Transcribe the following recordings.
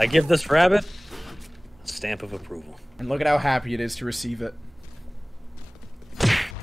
I give this rabbit a stamp of approval. And look at how happy it is to receive it.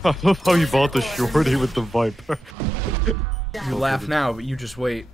I love how you bought the shorty with the viper. You laugh now, but you just wait.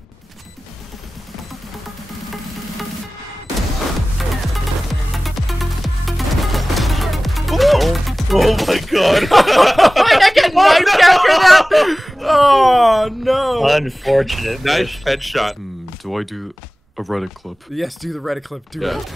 Oh my god! I get knifed after that! Oh no! Unfortunate. Nice headshot. Hmm, do I do a Reddit clip? Yes, do the Reddit clip. Do Yeah. it.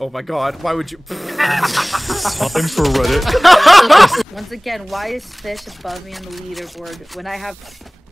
Oh my god, why would you? Time for Reddit. Once again, why is Fish above me on the leaderboard when I have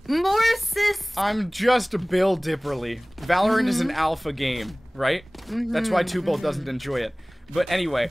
more assists? I'm just a Bill Dipperly. Valorant is an mm-hmm. alpha game, right? That's why mm-hmm, Twobold mm-hmm. doesn't enjoy it. But anyway,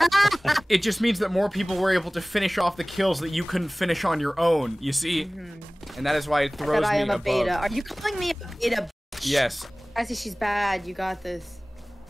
it just means that more people were able to finish off the kills that you couldn't finish on your own. You see, and that is why it throws That I me am a beta. Are you calling me a beta? Yes. I see she's bad. You got this.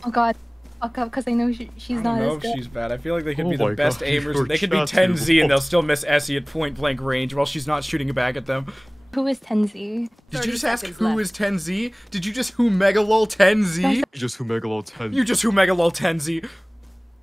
Oh god. Fuck up because I know she, she's I not don't know as if good. she's bad. I feel like they could Oh be the best God, aimers. They could be just TenZ and they'll still miss Essie at point blank range while she's not shooting back at them. Who is Tenzi? Did you just ask seconds who left. is TenZ? Did you just who Megalol TenZ? You just who Megalol 10. You just who Megalol TenZ.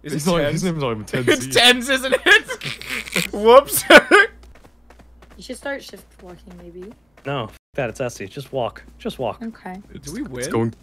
Is He's it not, 10s? his name's not even 10 It's tens, isn't it? Whoops. You should start shift walking, maybe. No, f- that it's Essie. Just walk. Just walk. Okay. Do we win? It's going.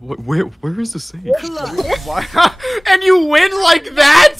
Where? Where is the save? And you win like that?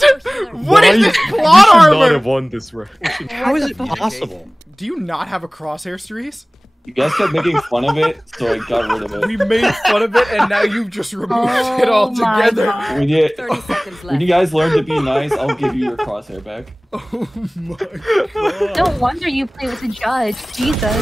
What is Why- this You plot should not have won this round. How is it possible? Do you not have a crosshair, Streets? You guys kept making fun of it, so I got rid of it. We made fun of it, and now you've just removed it Oh my altogether. God. When you, 30 seconds left. when you guys learn to be nice, I'll give you your crosshair back. Oh my god. No wonder you play with the judge. Jesus.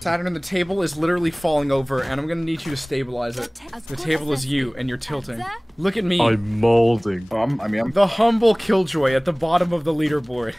Saturn, on the table is literally falling over, and I'm gonna need you to stabilize it. The table is you, and you're tilting. Look at me. I'm molding. Oh, I'm, mean, I'm The humble killjoy at the bottom of the leaderboard.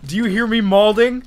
Do you hear me mauling?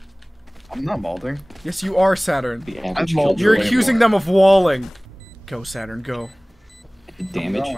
I'm not molding. Yes, you are, Saturn. I'm all- You're ever. accusing them of walling. Go, Saturn, go. Damage.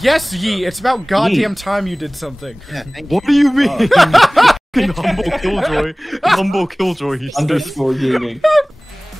Yes, Yee, it's about goddamn time you did something. Yeah, thank What do you mean? Oh. Fucking humble killjoy. Humble killjoy. He says. Underscore gaming.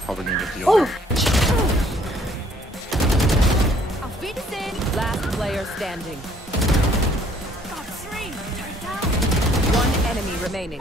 Probably gonna get the Oh. other. Last player standing. One enemy remaining.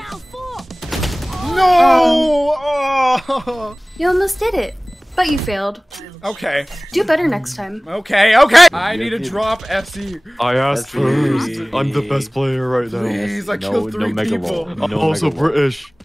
No! Um, oh. You almost did it, but you failed. Okay, Do better next time. okay, okay! I need to drop Essie. I asked first. I'm the best player right now. Please, I No- killed no three Megalol. people. No I'm also Megalol. British.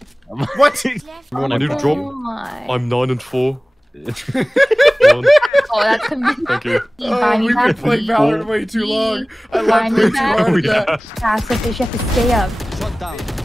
What? I need to drop. Oh my. I'm nine and four. One. Oh, that's convincing. Thank you. Oh, we've been playing Valorant way too long. I laughed way too hard Oh at yeah. Passive fish, you have to stay up.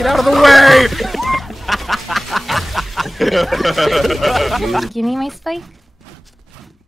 Get out of the way! Give me my spike.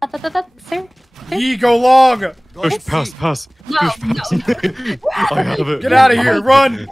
Up, up, up, up, sir. Yee, go long! Push, pass, pass. No, Push, pass. I have it. Get out of here, run!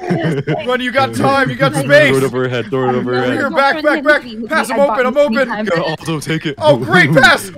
Run, you got time, you got space! Throw it over her head. Throw it over her head. here, back, back, back! Pass, I'm open, I'm open! Yeah, Aldo, take it. Oh, great pass!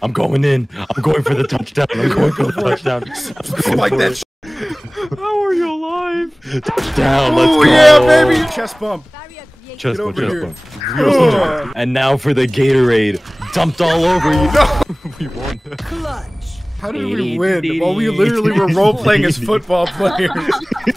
I'm going in. I'm going for the touchdown. I'm going for the touchdown. like that sh- How are you alive? Let's Oh, go. yeah, baby! Chest bump. Chest Get bump, over chest bump. Ugh. And now for the Gatorade. Dumped all over you. We won. Clutch. How did we win? Well, we literally were role-playing as football players.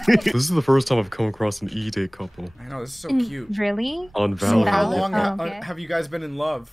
this is the first time I've come across an E-Day couple I know, this is so Mm, cute. Really? on How Valorant. Valorant. long Oh, okay. have you guys been in love?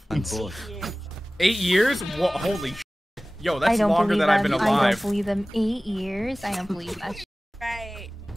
Eight years? What? Holy sh- Yo, that's longer than them. I've been alive. I don't alive. believe them. Eight years? I don't believe that.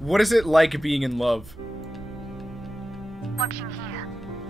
What is it like being in love?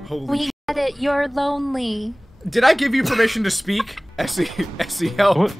Holy We sh- get it. You're lonely. Did I give you permission to speak? Essie, Essie, help.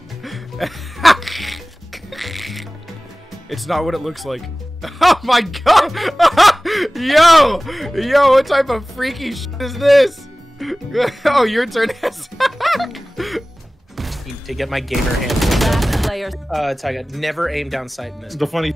It's not what it looks like. Oh my god! yo! Yo, what type of freaky sh is this? oh, your turn, Essie. to get my gamer hand. Last player. Uh, Tyga, never aim down sight in this. The funny.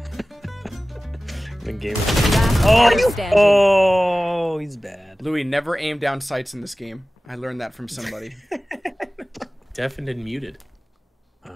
The game. Oh, oh, he's bad. Louis, never aim down sights in this game. I learned that from somebody. Deafened and muted.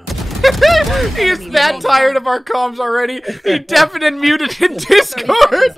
He's that tired of our comms already. He deafened and muted in Discord.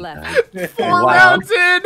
Four Wow. rounds in.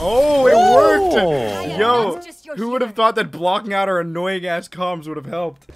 Oh, it worked! Yo, That's just your who would have thought that blocking out our annoying ass comms would have helped?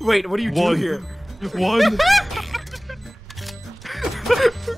Wait, what do you do here? One.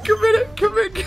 Commit it, commit.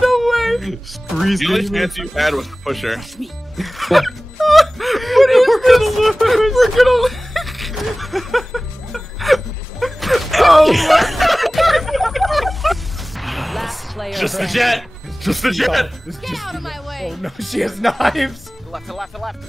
no way! Freeze The only demon. chance you had was to push her. What is this? We're gonna lose. Oh. oh Last player Just the jet. Just the jet. This Get out of my way. Oh no, she has knives. Left to left to left.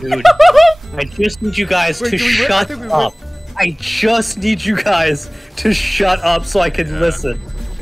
Dude, I just need you guys Wait, to do we win? I shut think we win. up. I just need you guys to shut up so I can listen.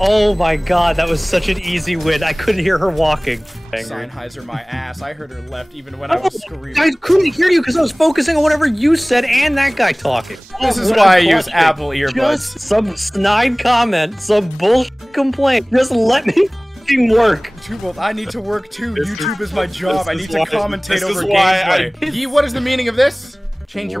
Oh my god, that was such an easy win. I couldn't hear her walking. Sennheiser, my ass. I heard her left even when I oh, was screaming. I couldn't hear you because I was focusing on whatever you said and that guy talking. This is why I I'm use talking. Apple earbuds. Just some snide comment, some bullshit complaint. Just let me fucking work. Twobold, I need to work too. This YouTube is- is my job. I need to why- commentate this is over why gameplay. Yee, what is the meaning of this? Change your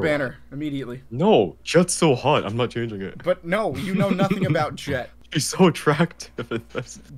banner immediately. No, Jet's so hot. I'm not changing it. But no, you know nothing about Jet. She's so attractive.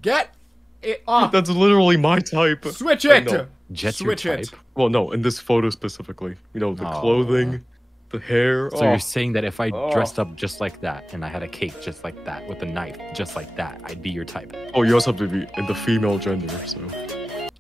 Get it off. That's literally my type. Switch it. no. Jet's Switch your it. type? Well, no, in this photo specifically. You know, the Oh. clothing, the hair. So oh. you're saying that if I Oh. dressed up oh. just like that and I had a cake just like that with a knife just like that, I'd be your type. oh, you also have to be in the female gender, so.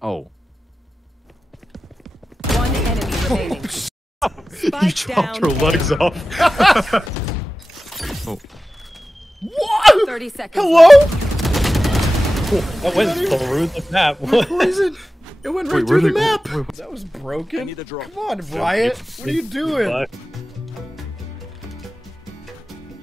Oh. One enemy remaining. You Spike chopped down. her legs off. oh, What? 30 seconds. Hello? That went through the map. What? Poison. It It went right Wait, through the they- map. wait, That was broken. Come on, Riot. What are you doing?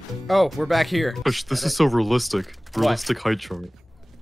But- Oh, we're back here. Push, this is so realistic. Realistic height chart.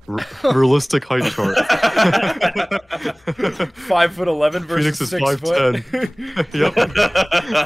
R- realistic height chart. Five foot eleven versus Phoenix is six 5'10". foot. yep.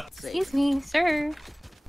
Excuse me, sir.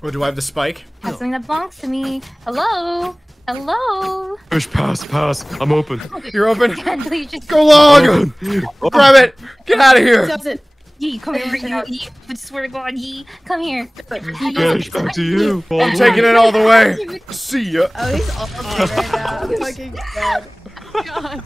oh, do I have the spike? Have something that belongs to me. Hello? Hello? Push, pass, pass. I'm open. You're open. Can please just Go long. Grab it. Get out of here. Does it? Yee, come here right now. Yee, I swear to God, Yee, come here. Push, back to you. I'm taking it all the way. Oh, See ya. Oh, he's all dead right now. Fucking dead. God.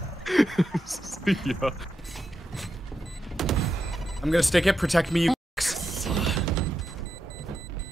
See ya. I'm gonna stick it. Protect me, you.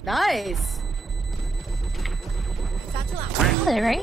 Nice. Right?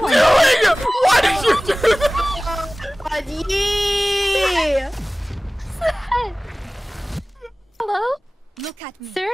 What are you doing? Why did you do that? God, yee! Hello? Look at me. Sir?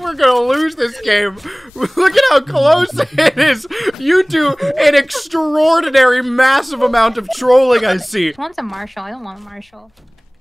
We're gonna lose this game. Look at how close it is. You do an extraordinary, massive amount of trolling. I see. I want a Marshal. I don't want a Marshal.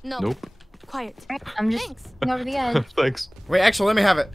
No. Nope. Quiet. I'm just Thanks. going over the edge. Thanks. Wait, actually, let me have it.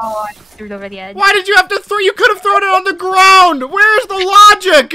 Oh, I just threw it over the edge. Why did you have to throw? You could have thrown it on the ground. Where's the logic?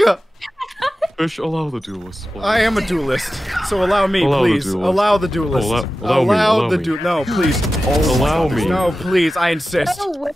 Push, allow the duelist. please. I am a duelist, so allow me, Allow please. duelist. Allow the duelist. Allow- allow me, allow the me. du- No, please. allow me. No, please. I insist. Oh,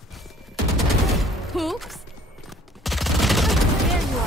Oops.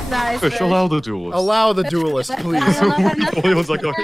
Nice. Push, allow the duelist. Allow the duelist, please. Only once I got.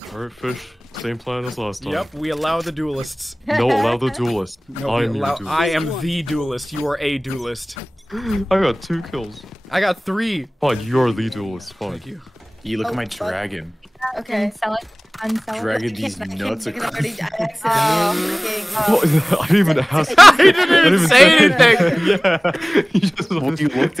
Alright, fish. Same plan as last time. yep, we allow the duelists. No, allow the duelist. No, I'm your allow- duelist. I am the duelist. You are a duelist. I got two kills. I got three. Fine, you're the duelist. Fine. Thank you. You look Oh, at my dragon. Okay. Unsell it. Unsell it. Dragging these I can't nuts because I across. already I accidentally What? I didn't even ask. I didn't even say anything. yeah. You just Well, you looked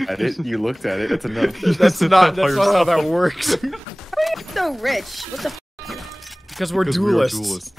at it. You looked at it. That's enough. That's not. That's not how that works. Why are you so rich? What the? F- Because we're Because we duelists. duelists.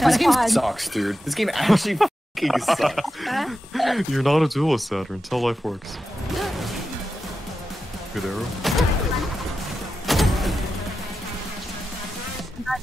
this game sucks, dude. This game actually fucking sucks. You're not a duelist, Saturn. Tell life works. Good arrow.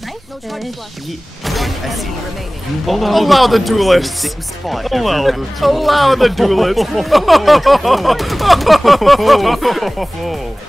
Nice No charges fish. left. Ye- One enemy remaining. Allow the duelists. Same spot. Allow the Allow the duelists.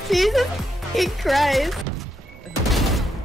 Jesus fucking Christ.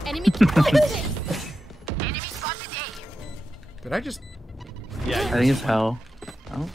Enemy spotted. Did I just? I think it's hell. Oh.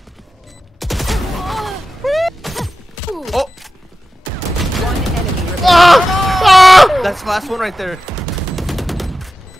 One enemy remaining. Ah! Ah! That's the last one right there.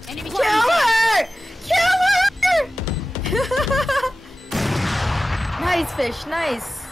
Enemy Kill her! Kill her! nice fish, nice.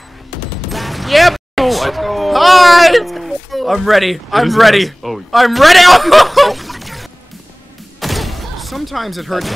Yep. Hi. I'm ready. I'm is ready. nice. Oh. I'm ready. Sometimes it hurts.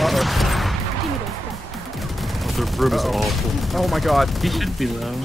Uh-oh. Is awful. Oh my god. He should be low.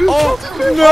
Oh, no!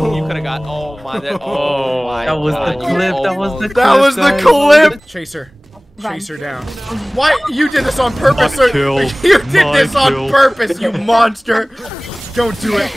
Oh, you could have got. Oh my. That, oh, oh my. That was the clip. That was the clip. That was the clip. Chaser. Chaser down. Why? You did this on purpose. My or- kill. You did My this on kill. purpose, you monster. Don't do it.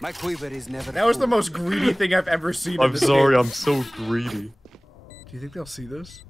My quiver is never That was the most greedy thing I've ever seen. I'm this sorry, game. I'm so greedy. Do you think they'll see this?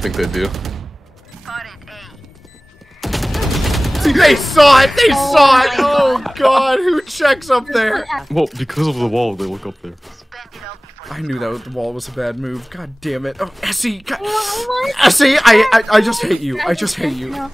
I think they do. They saw it. They oh saw it. Oh God, who checks up there? Well, because of the wall, they look up there. I knew that the wall was a bad move. God damn it. Oh, Essie. God. Essie, I, I, I just hate you. I just hate you. I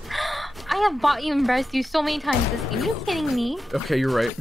have bought you and embraced you so many times this game. Are you kidding me? Okay, you're right.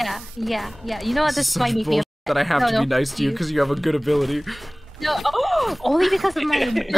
Yeah, yeah, yeah. You know what? This This is might such make me. bullshit that I have No, to no, be nice to you because you have a good ability. No, oh, only because of my ability.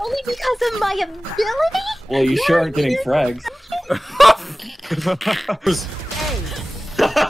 only because of my ability. Well, you sure aren't getting frags.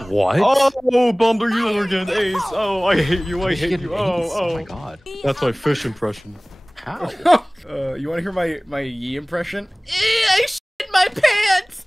What? Oh, Bumble, you again, Ace. Oh, I hate you. I hate you. Oh, oh. Oh my god. That's my fish impression. How? Uh, you want to hear my my Yee impression? Eh, I shit my pants.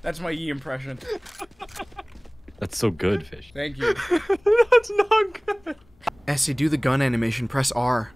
That's my Yee impression. That's so good, fish. Thank you. That's not good. Essie, do the gun animation. Press R.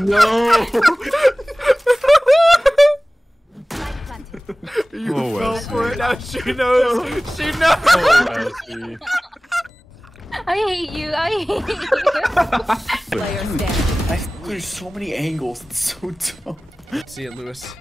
No. You Oh, fell Essie. for it. Now she knows. She knows. Oh, Essie. I hate you. I hate you. Player standing. I, there's so many angles. It's so dumb. See it, Lewis.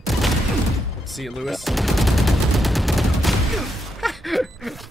See it, Lewis.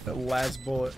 the last bullet.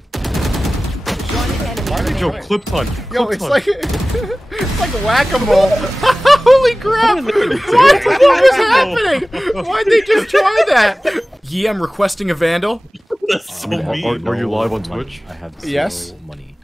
One enemy Why did Joe remaining. clip time? Yo, it's time. like it's like whack-a-mole. Holy crap! What? What was happening? Why'd they just try that? Yeah, I'm requesting a vandal. That's so um, I mean. Are, are you live on. Twitch? I have zero Yes. money.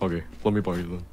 Okay, let me buy you then.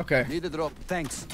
Okay. Need a drop. Thanks.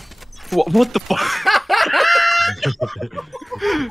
What, what the fuck?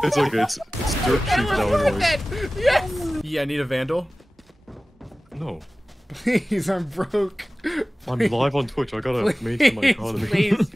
it's okay, it's, it's dirt cheap now anyways. Yes. Yeah, I need a vandal. No. Please, I'm broke. I'm live on Twitch, I gotta maintain my Please, economy. please,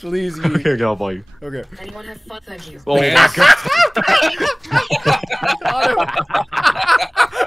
please, you. okay, okay, I'll buy you. Okay. Anyone have fun? Thank you. Oh my god.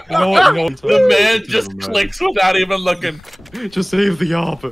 know what? You know what? The man just clicks without even looking. Just save the op.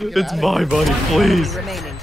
It's my money, please. Remaining.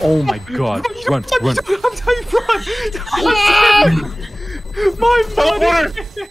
Oh my god. Run, run. I'm telling you, run! My money!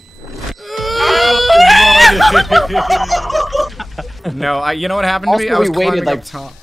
No, I. You know what happened to me? I was we waited, climbing like- up top.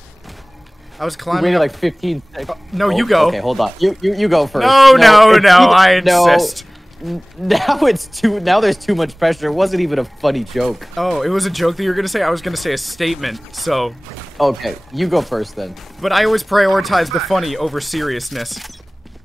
I was We climbing. waited up- like 15 seconds. Oh, no, you go. Okay, hold on. You you, you go first. No, no, it's- no, I no. insist. N- Now it's too. Now there's too much pressure. It wasn't even a funny joke. Oh, it was a joke that you were gonna say. I was gonna say a statement. So, Okay, you go first then. but I always prioritize the funny over seriousness.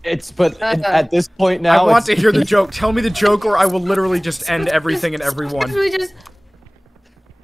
It's but at- at this point now. I want to hear the joke. Tell me the joke, or I will literally just end everything and everyone. We just.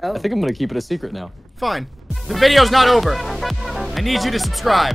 I think I'm gonna keep it a secret now. Fine. The video's not over. I need you to subscribe,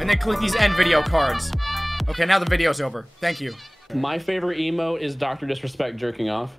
and then click these end video cards. Okay, now the video's over. Thank you. My favorite emote is Dr. Disrespect jerking off.